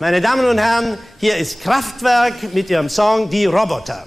Meine Damen und Herren, hier ist Kraftwerk mit ihrem Song Die Roboter.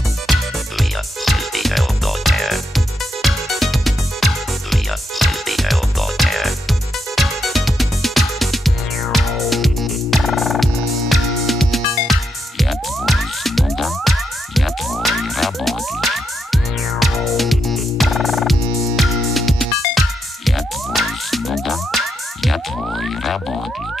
zabudzić.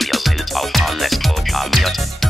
Wir sind auf alles programmiert.